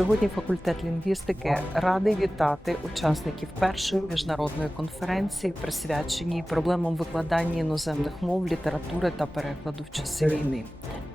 Сьогодні факультет лінгвістики радий вітати учасників першої міжнародної конференції, присвяченій проблемам викладання іноземних мов, літератури та перекладу в часи війни.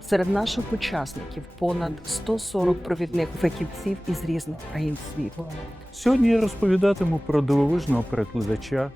Серед наших учасників понад 140 провідних фахівців із різних країн світу. Сьогодні я розповідатиму про дивовижного перекладача.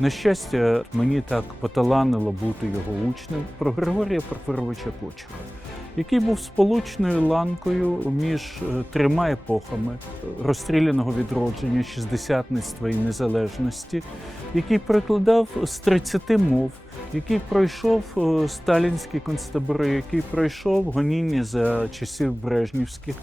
На щастя, мені так поталанило бути його учнем про Григорія Порфировича Почуха, який був сполучною ланкою між е, трьома епохами розстріляного відродження, шістдесятництва і незалежності, який перекладав з 30 мов, який пройшов е, сталінські концтабори, який пройшов гоніння за часів Брежнівських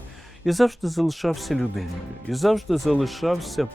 і завжди залишався людиною, і завжди залишався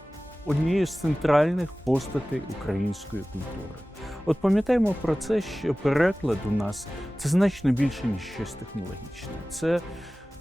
однією з центральних постатей української культури. От пам'ятаємо про це, що переклад у нас це значно більше, ніж щось технологічне. Це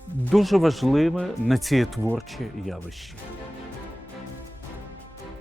дуже важливе націєтворче явище.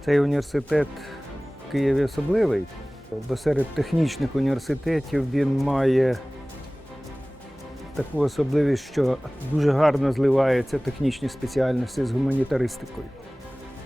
Цей університет в Києві особливий, бо серед технічних університетів він має таку особливість, що дуже гарно зливаються технічні спеціальності з гуманітаристикою.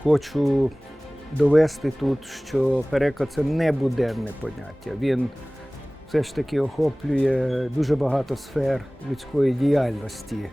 Хочу довести тут, що переклад це не буденне поняття. Він все ж таки охоплює дуже багато сфер людської діяльності.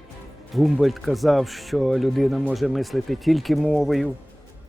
Гумбольд казав, що людина може мислити тільки мовою,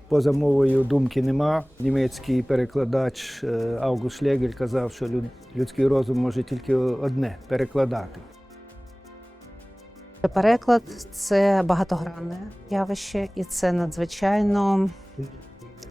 поза мовою думки нема. Німецький перекладач Август Аугуст Шлегель казав, що людський розум може тільки одне перекладати. Переклад це багатогранне явище, і це надзвичайно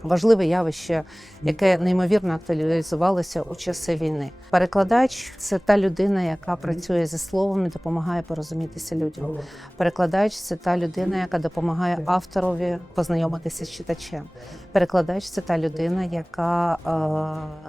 важливе явище, яке неймовірно актуалізувалося у часи війни. Перекладач це та людина, яка працює зі словом і допомагає порозумітися людям. Перекладач це та людина, яка допомагає авторові познайомитися з читачем. Перекладач це та людина, яка е,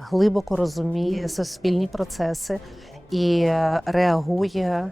глибоко розуміє суспільні процеси і е, реагує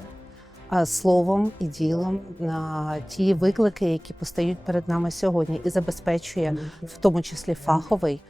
словом і ділом на ті виклики, які постають перед нами сьогодні, і забезпечує в тому числі фаховий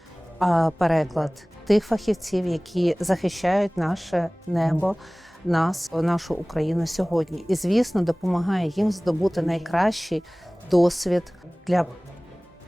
переклад тих фахівців, які захищають наше небо, нас, нашу Україну сьогодні. І звісно, допомагає їм здобути найкращий досвід для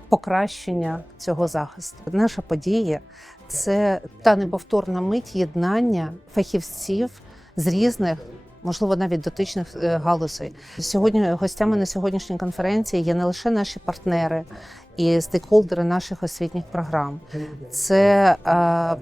покращення цього захисту. Наша подія це та неповторна мить єднання фахівців з різних. Можливо, навіть дотичних е, галузей. Сьогодні гостями на сьогоднішній конференції є не лише наші партнери і стейкхолдери наших освітніх програм. Це е,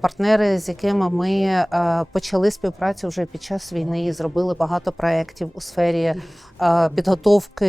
партнери, з якими ми е, почали співпрацю вже під час війни і зробили багато проєктів у сфері підготовки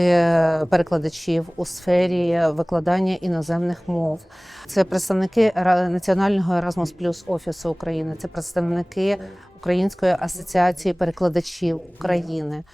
перекладачів, у сфері викладання іноземних мов. Це представники Національного Erasmus Plus офісу України. Це представники Української асоціації перекладачів України.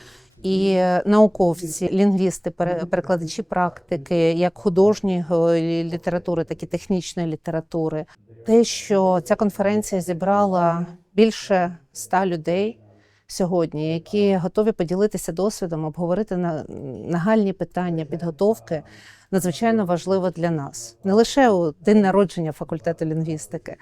І е, науковці, лінгвісти, пере- перекладачі практики, як художньої е, літератури, так і технічної літератури. Те, що ця конференція зібрала більше ста людей сьогодні, які готові поділитися досвідом, обговорити на нагальні питання підготовки, надзвичайно важливо для нас не лише у день народження факультету лінгвістики,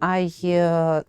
а й е,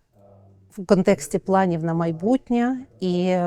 в контексті планів на майбутнє і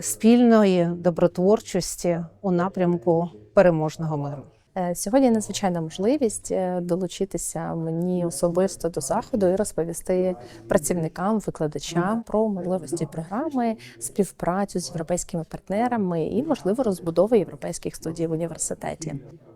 спільної добротворчості у напрямку переможного миру. Е, Сьогодні надзвичайна можливість е, долучитися мені особисто до заходу і розповісти працівникам, викладачам про можливості програми, співпрацю з європейськими партнерами і можливо розбудову європейських студій в університеті.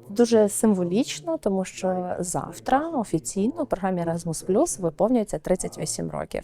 Дуже символічно, тому що завтра офіційно програмі Erasmus Plus виповнюється 38 років.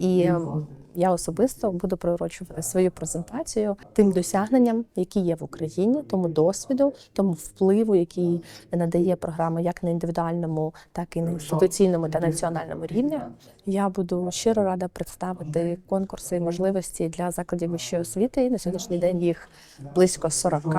І ем, я особисто буду приурочувати свою презентацію тим досягненням, які є в Україні, тому досвіду, тому впливу, який надає програма як на індивідуальному, так і на інституційному та національному рівні. Я буду щиро рада представити конкурси і можливості для закладів вищої освіти. На сьогоднішній день їх близько 40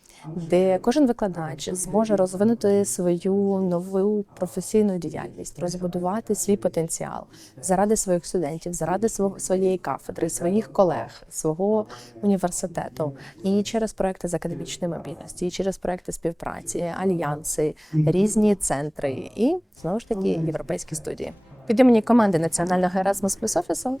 де кожен викладач зможе розвинути свою нову професійну діяльність, розбудувати свій потенціал заради своїх студентів, заради свого своєї кафедри, своїх колег, свого університету, і через проекти з академічної мобільності, і через проекти співпраці, альянси, різні центри, і знову ж таки європейські студії. Від імені команди Національного Erasmus Plus офісу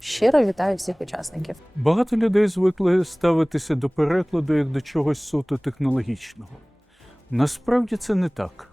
щиро вітаю всіх учасників. Багато людей звикли ставитися до перекладу як до чогось суто технологічного. Насправді це не так.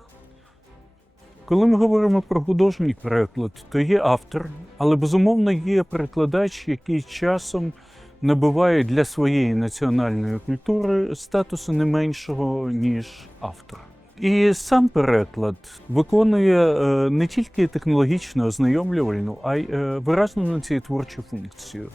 Коли ми говоримо про художній переклад, то є автор, але безумовно є перекладач, який часом набуває для своєї національної культури статусу не меншого, ніж автор. І сам переклад виконує е, не тільки технологічно ознайомлювальну, а й е, виразну творчу функцію.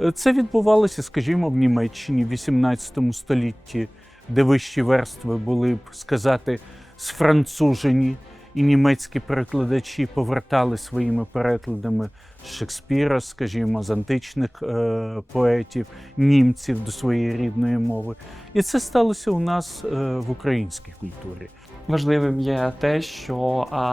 Е, Це відбувалося, скажімо, в Німеччині в XVIII столітті, де вищі верстви були б сказати сфранцужені, і німецькі перекладачі повертали своїми перекладами Шекспіра, скажімо, з античних е, поетів, німців до своєї рідної мови. І це сталося у нас е, в українській культурі. Важливим є те, що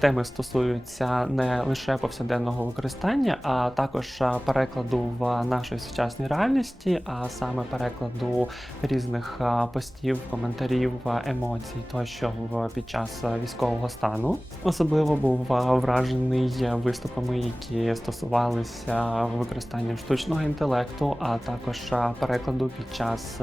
теми стосуються не лише повсякденного використання, а також перекладу в нашій сучасній реальності, а саме перекладу різних постів, коментарів, емоцій тощо в під час військового стану. Особливо був вражений виступами, які стосувалися використання штучного інтелекту, а також перекладу під час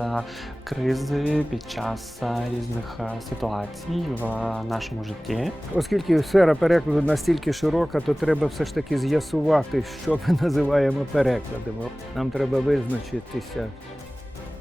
кризи, під час різних ситуацій в нашому житті. Оскільки сфера перекладу настільки широка, то треба все ж таки з'ясувати, що ми називаємо перекладами. Нам треба визначитися,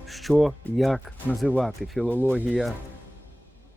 що як називати. Філологія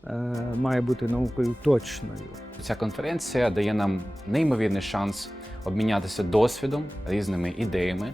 е, має бути наукою точною. Ця конференція дає нам неймовірний шанс обмінятися досвідом, різними ідеями,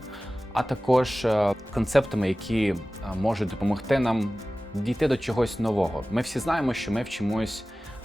а також е, концептами, які е, можуть допомогти нам дійти до чогось нового. Ми всі знаємо, що ми вчимось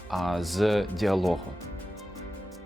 а, з діалогу.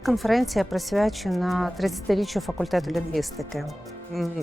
Конференція присвячена 30-річчю факультету лінгвістики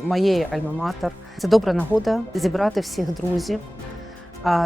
моєї альма-матер. Це добра нагода зібрати всіх друзів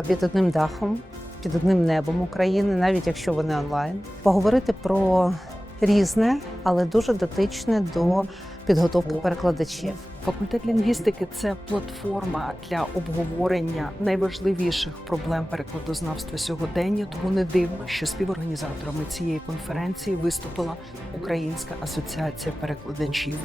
під одним дахом, під одним небом України, навіть якщо вони онлайн, поговорити про різне, але дуже дотичне до підготовки перекладачів. Факультет лінгвістики це платформа для обговорення найважливіших проблем перекладознавства сьогодення. Тому не дивно, що співорганізаторами цієї конференції виступила Українська асоціація перекладачів.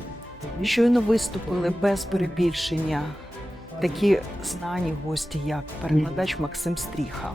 Щойно виступили без перебільшення такі знані гості, як перекладач Максим Стріха,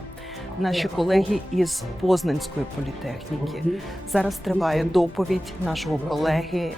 наші колеги із Познанської політехніки. Зараз триває доповідь нашого колеги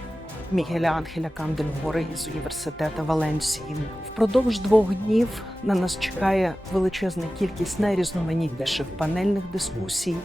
Мігеля Анхеля Кандельгори із університету Валенсії. Впродовж двох днів на нас чекає величезна кількість найрізноманітніших панельних дискусій,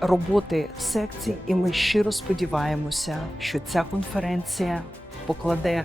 роботи секцій, і ми щиро сподіваємося, що ця конференція покладе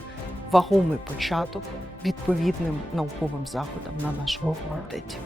вагомий початок відповідним науковим заходам на нашому факультеті.